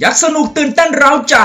อยากสนุกตื่นเต้นเร้าใจ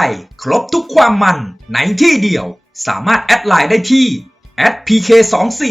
ครบทุกความมันในที่เดียว สามารถแอดไลน์ได้ที่ @pk24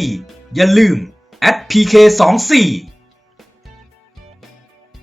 อย่าลืม @pk24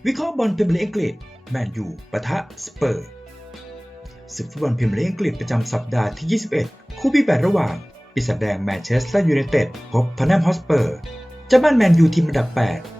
วิเคราะห์บอลพรีเมียร์ลีกอังกฤษแมนยูปะทะสเปอร์ศึกฟุตบอลพรีเมียร์ลีกอังกฤษประจำสัปดาห์ที่ 21 คู่ที่8ระหว่าง ปีศาจแดงแมนเชสเตอร์ยูไนเต็ดพบทอนแนมฮอสเปอร์เจะบ้านแมนยูทีมอันดับ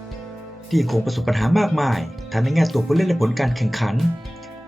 8 ที่ยังคงประสบปัญหามากมายทั้งในแง่ตัวผู้เล่นและผลการแข่งขัน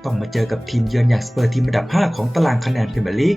ต้องมาเจอกับทีมเยือนอย่างสเปอร์ทีมอันดับ 5 ของตารางคะแนนพรีเมียร์ลีก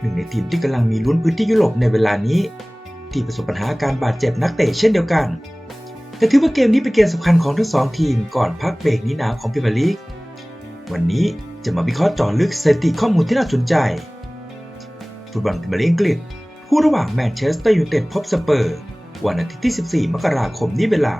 หนึ่งในทีมที่กำลังมีลุ้นพื้นที่ยุโรปในเวลานี้ ที่ประสบปัญหาการบาดเจ็บนักเตะเช่นเดียวกัน แต่ถือว่าเกมนี้เป็นเกมสำคัญของทั้งสองทีมก่อนพักเบรกนี้หนาวของพรีเมียร์ลีกวันนี้จะมาวิเคราะห์เจาะลึกสถิติข้อมูลที่น่าสนใจฟุตบอลพรีเมียร์ลีกอังกฤษคู่ระหว่างแมนเชสเตอร์ยูไนเต็ดพบสเปอร์ วันอาทิตย์ที่ 14 มกราคมนี้เวลา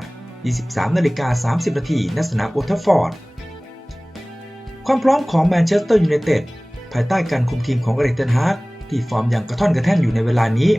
23นาฬิกา30นาทีณสนามโอทัฟฟอร์ด ความพร้อมของแมนเชสเตอร์ยูไนเต็ดภายใต้การคุมทีมของเอริกเทนฮากที่ฟอร์มอย่างกระท่อนกระแท่นอยู่ในเวลานี้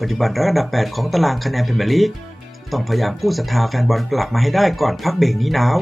ปัจจุบันระดับ 8 ของตารางคะแนนพรีเมียร์ลีกต้องพยายามกู้ศรัทธาแฟนบอลกลับมาให้ได้ก่อนพักเบรกนี้หนาว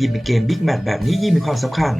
ยิ่งเป็นเกมบิ๊กแมตช์แบบนี้ยิ่งมีความสำคัญ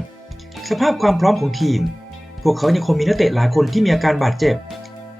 สภาพความพร้อมของทีม พวกเขายังคงมีนักเตะหลายคนที่มีอาการบาดเจ็บ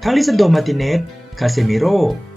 ทั้งลิซันโดมาร์ติเนส คาเซมิโร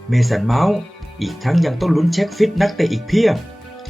เมสันเมาส์ อีกทั้งยังต้องลุ้นเช็คฟิตนักเตะอีกเพียบ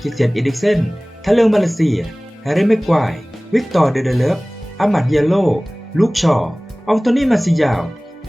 คริสเตียนอีดิกเซนทาเลอร์มาเลเซีย แฮร์รี่แม็กควายวิกตอร์เดเดเลฟอามัดเยโลลูกชออองโตนี่มาซิยาว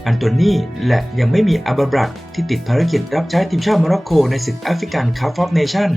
อันโตนี่และยังไม่มีอาบาบรักที่ติดภารกิจรับใช้ทีมชาติโมร็อกโกในศึกแอฟริกันคัพออฟเนชั่น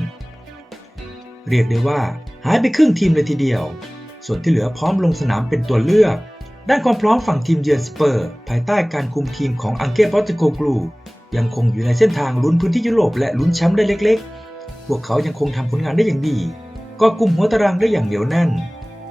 เรียกได้ว่าหายไปครึ่งทีมเลยทีเดียว ส่วนที่เหลือพร้อมลงสนามเป็นตัวเลือก ด้านความพร้อมฝั่งทีมเยือนสเปอร์ ภายใต้การคุมทีมของอังเกตปอตโกกลูยังคงอยู่ในเส้นทางลุ้นพื้นที่ยุโรปและลุ้นแชมป์ได้เล็ก ๆ พวกเขายังคงทำผลงานได้อย่างดี ก็กลุ่มหัวตารางได้อย่างเหนียวแน่น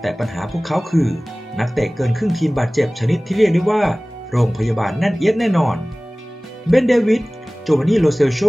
แต่ปัญหาพวกเขาคือ นักเตะเกินครึ่งทีมบาดเจ็บชนิดที่เรียกได้ว่า โรงพยาบาลแน่นเอียดแน่นอน เบนเดวิด โจวานนี่โลเซลโช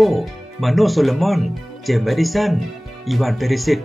มาโนโซโลมอน เจมส์แวดิสัน อีวานเปริสิต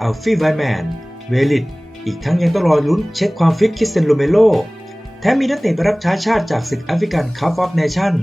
อัลฟี่ไวแมน เวลิต อีกทั้งยังต้องรอลุ้นเช็คความฟิตคิสเตนโรเมโล แถมมีนักเตะไปรับใช้ชาติจากศึกแอฟริกันคัพออฟเนชั่น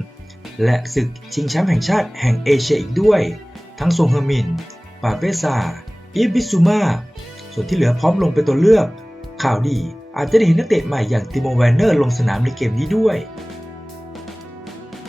และศึกชิงแชมป์แห่งชาติแห่งเอเชียอีกด้วย ทั้งซงเฮมิน ปาเปซา อีฟบิซูมาส่วนที่เหลือพร้อมลงเป็นตัวเลือก ข่าวดีอาจจะได้เห็นนักเตะใหม่อย่างติโมแวนเนอร์ลงสนามในเกมนี้ด้วย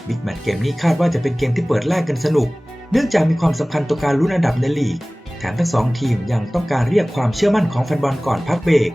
บิ๊กแมตช์เกมนี้คาดว่าจะเป็นเกมที่เปิดแรกกันสนุก เนื่องจากมีความสำคัญต่อการลุ้นอันดับในลีก แถมทั้งสองทีมยังต้องการเรียกความเชื่อมั่นของแฟนบอลก่อนพักเบรก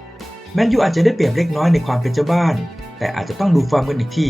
แมนยูอาจจะได้เปรียบเล็กน้อยในความเป็นเจ้าบ้าน แต่อาจจะต้องดูฟอร์มกันอีกที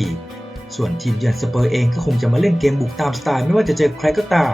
ส่วนทีมเยือนสเปอร์เองก็คงจะมาเล่นเกมบุกตามสไตล์ไม่ว่าจะเจอใครก็ตาม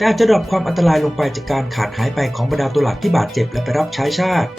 แต่อาจจะดรอปความอันตรายลงไปจากการขาดหายไปของบรรดาตัวหลักที่บาดเจ็บและไปรับใช้ชาติ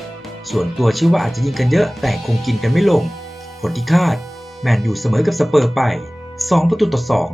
ส่วนตัวชื่อว่าอาจจะยิงกันเยอะแต่คงกินกันไม่ลง ผลที่คาด แมนยูเสมอกับสเปอร์ไป 2 ประตูต่อ2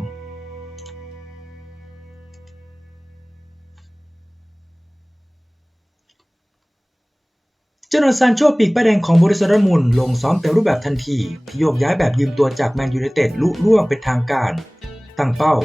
เจนอซานโชปีกป้ายแดงของบริษัทดอร์ทมุนลงซ้อมเต็มรูปแบบทันทีที่โยกย้ายแบบยืมตัวจากแมนยูไนเต็ดลุล่วงเป็นทางการ ตั้งเป้า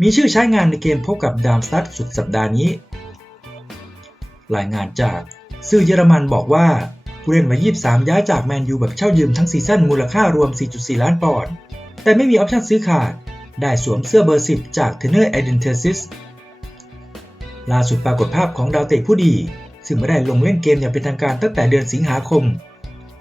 มีชื่อใช้งานในเกมพบกับดามสตัดสุดสัปดาห์นี้ รายงานจากสื่อเยอรมันบอกว่าผู้เล่นวัย23 ย้ายจากแมนยูแบบเช่ายืมทั้งซีซั่นมูลค่ารวม 4.4 ล้านปอนด์แต่ไม่มีออปชั่นซื้อขาด ได้สวมเสื้อเบอร์ 10 จากเทเนอร์ไอเดนเทซิสล่าสุดปรากฏภาพของดาวเตะผู้ดี ซึ่งไม่ได้ลงเล่นเกมอย่างเป็นทางการตั้งแต่เดือนสิงหาคม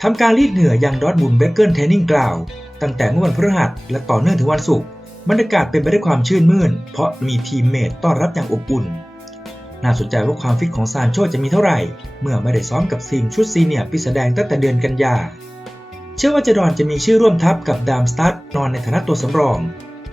ทำการรีดเหงื่อยังดอทมุนเบเกิลเทนนิงกล่าว ตั้งแต่เมื่อวันพฤหัสและต่อเนื่องถึงวันศุกร์ บรรยากาศเป็นไปด้วยความชื่นมื่น เพราะมีทีมเมทต้อนรับอย่างอบอุ่น น่าสนใจว่าความฟิตของซานโชจะมีเท่าไหร่ เมื่อไม่ได้ซ้อมกับทีมชุดซีเนียร์ปีศาจแดงตั้งแต่เดือนกันยา เชื่อว่าเจดอนจะมีชื่อร่วมทัพกับดามสตัดนอนในฐานะตัวสำรอง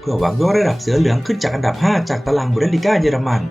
เพื่อหวังยกระดับเสือเหลืองขึ้นจากอันดับ 5 จากตารางบุนเดลิก้าเยอรมัน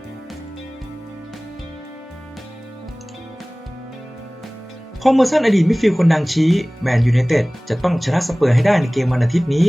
พอเมอร์สันอดีตมิดฟิลด์คนดังชี้แมนยูไนเต็ดจะต้องชนะสเปอร์ให้ได้ในเกมวันอาทิตย์นี้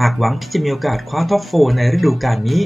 หากหวังที่จะมีโอกาสคว้าท็อปโฟในฤดูกาลนี้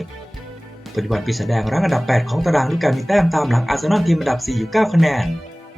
ปัจจุบันปีศาจแดงรั้งอันดับ 8 ของตารางด้วยการมีแต้มตามหลังอาร์เซนอลทีมอันดับ 4 อยู่ 9 คะแนน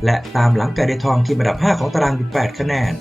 และตามหลังไก่เดทองทีมอันดับ 5 ของตารางอยู่ 8 คะแนน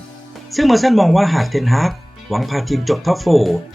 ซึ่งเมอร์สันมองว่าหากเทนฮากหวังพาทีมจบท็อปโฟ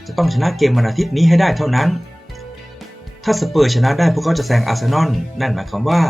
จะต้องชนะเกมวันอาทิตย์นี้ให้ได้เท่านั้น ถ้าสเปอร์ชนะได้พวกเขาจะแซงอาร์เซนอลนั่นหมายความว่า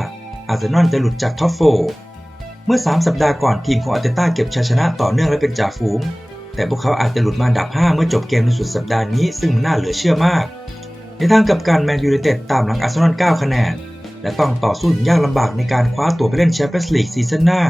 อาร์เซนอลจะหลุดจากท็อปโฟเมื่อ 3 สัปดาห์ก่อนทีมของอาร์เตต้าเก็บชัยชนะต่อเนื่องและเป็นจ่าฝูง แต่พวกเขาอาจจะหลุดมาอันดับ 5 เมื่อจบเกมในสุดสัปดาห์นี้ ซึ่งน่าเหลือเชื่อมาก ในทางกับกันแมนยูไนเต็ดตามหลังอาร์เซนอล 9 คะแนน และต้องต่อสู้อย่างยากลำบากในการคว้าตั๋วไปเล่นแชมเปี้ยนส์ลีกซีซั่นหน้า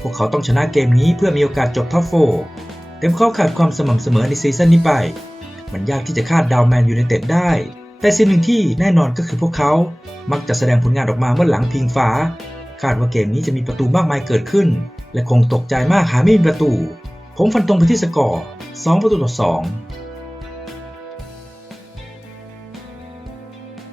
พวกเขาต้องชนะเกมนี้เพื่อมีโอกาสจบท็อปโฟร์เต็มข้อขาดความสม่ำเสมอในซีซั่นนี้ไป มันยากที่จะคาดดาวแมนยูไนเต็ดได้ แต่สิ่งหนึ่งที่แน่นอนก็คือพวกเขามักจะแสดงผลงานออกมาเมื่อหลังพิงฟ้า คาดว่าเกมนี้จะมีประตูมากมายเกิดขึ้น และคงตกใจมากหากไม่มีประตู ผมฟันตรงไปที่สกอร์ 2 ประตูต่อ 2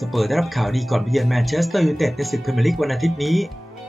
สเปอร์ได้รับข่าวดีก่อนไปเยือนแมนเชสเตอร์ยูไนเต็ดในศึกพรีเมียร์ลีกวันอาทิตย์นี้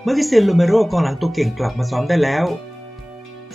เมื่อคิเซนโรเมโรกองหลังตัวเก่งกลับมาซ้อมได้แล้ว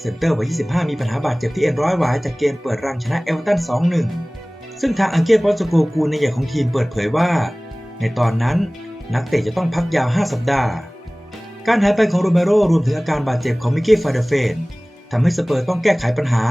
เซนเตอร์วัย 25 มีปัญหาบาดเจ็บที่เอ็นร้อยหวายจากเกมเปิดรันชนะเอเวอร์ตัน 2-1 ซึ่งทางอังเกตปอสโกกูในใหญ่ของทีมเปิดเผยว่า ในตอนนั้นนักเตะจะต้องพักยาว 5 สัปดาห์ การหายไปของโรเมโรรวมถึงอาการบาดเจ็บของมิกกี้ฟาเดเฟน ทำให้สเปอร์ต้องแก้ไขปัญหา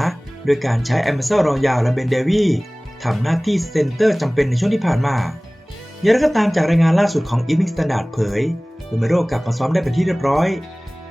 โดยการใช้แอมเบอร์เซอร์รอยาและเบนเดวีทำหน้าที่เซนเตอร์จำเป็นในช่วงที่ผ่านมาอย่างไรก็ตามจากรายงานล่าสุดของ Evening Standard เผยโรเมโรกลับมาซ้อมได้เป็นที่เรียบร้อย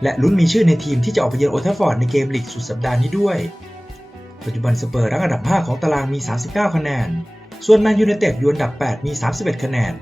และลุ้นมีชื่อในทีมที่จะออกไปเยือนโอทัฟฟอร์ดในเกมลีกสุดสัปดาห์นี้ด้วย ปัจจุบันสเปอร์รั้งอันดับ 5 ของตารางมี 39 คะแนน ส่วนแมนยูไนเต็ดอยู่อันดับ 8 มี 31 คะแนน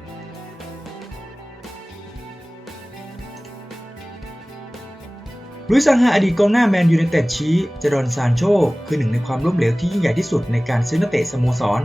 ลุยส์ซังฮาอดีตกองหน้าแมนยูไนเต็ดชี้เจดอนซานโชคือหนึ่งในความล้มเหลวที่ยิ่งใหญ่ที่สุดในการซื้อนักเตะสโมสร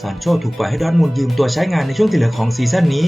ซานโชถูกปล่อยให้ดอร์ทมุนด์ยืมตัวใช้งานในช่วงที่เหลือของซีซั่นนี้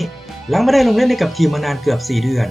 หลังไม่ได้ลงเล่นในกับทีมมานานเกือบ 4 เดือน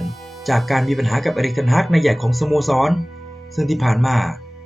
จากการมีปัญหากับเอริกเทนฮากในใหญ่ของสโมสร ซึ่งที่ผ่านมา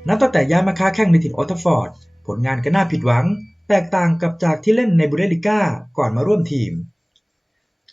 นับตั้งแต่ย้ายมาค้าแข่งในทีมออตฟอร์ด ผลงานก็น่าผิดหวัง แตกต่างกับจากที่เล่นในบุเรลิก้าก่อนมาร่วมทีม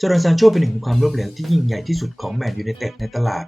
จอร์แดนซานโชเป็นหนึ่งในความล้มเหลวที่ยิ่งใหญ่ที่สุดของแมนยูไนเต็ดในตลาด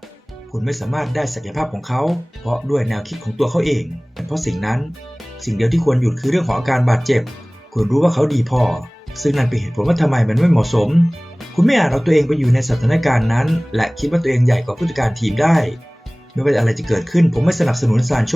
คุณไม่สามารถได้ศักยภาพของเขา เพราะด้วยแนวคิดของตัวเขาเอง เพราะสิ่งนั้น สิ่งเดียวที่ควรหยุดคือเรื่องของอาการบาดเจ็บ คุณรู้ว่าเขาดีพอ ซึ่งนั่นเป็นเหตุผลว่าทำไมมันไม่เหมาะสม คุณไม่อาจเอาตัวเองไปอยู่ในสถานการณ์นั้น และคิดว่าตัวเองใหญ่กว่าผู้จัดการทีมได้ ไม่ว่าอะไรจะเกิดขึ้น ผมไม่สนับสนุนซานโช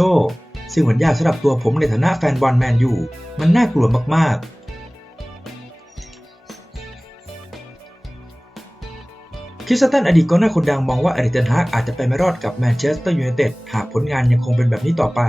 ซึ่งมันยากสำหรับตัวผมในฐานะแฟนบอลแมนยู มันน่ากลัวมากๆ คริสตันอดีตกองหน้าคนดังมองว่าอริเทนฮากอาจจะไปไม่รอดกับแมนเชสเตอร์ยูไนเต็ดหากผลงานยังคงเป็นแบบนี้ต่อไป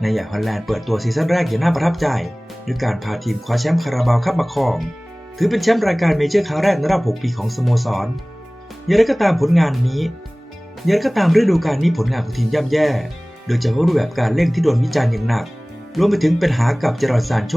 ในอย่างฮอลแลนด์เปิดตัวซีซั่นแรกอย่างน่าประทับใจด้วยการพาทีมคว้าแชมป์คาราบาวคัพมาครอง ถือเป็นแชมป์รายการเมเจอร์ครั้งแรกในรอบ 6 ปีของสโมสรย่างไรก็ตามผลงานนี้ย่างไรก็ตามฤดูกาลนี้ผลงานของทีมย่ำแย่ โดยเฉพาะรูปแบบการเล่นที่โดนวิจารณ์อย่างหนัก รวมไปถึงปัญหากับเจอร์ดซานโช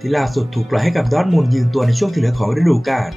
ที่ล่าสุดถูกปล่อยให้กับดอทมุนด์ยืมตัวในช่วงที่เหลือของฤดูกาล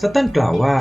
สตันกล่าวว่า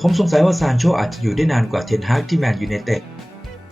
ผมสงสัยว่าซานโชอาจจะอยู่ได้นานกว่าเทนฮากที่แมนยูไนเต็ด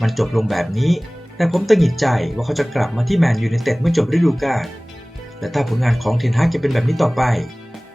มันจบลงแบบนี้ แต่ผมตังหิดใจว่าเขาจะกลับมาที่แมนยูไนเต็ดเมื่อจบฤดูกาล และถ้าผลงานของเทนฮากจะเป็นแบบนี้ต่อไป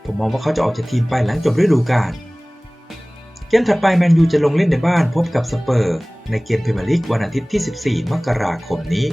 ผมมองว่าเขาจะออกจากทีมไปหลังจบฤดูกาล เกมถัดไปแมนยูจะลงเล่นในบ้านพบกับสเปอร์ ในเกมพรีเมียร์ลีกวันอาทิตย์ที่ 14 มกราคมนี้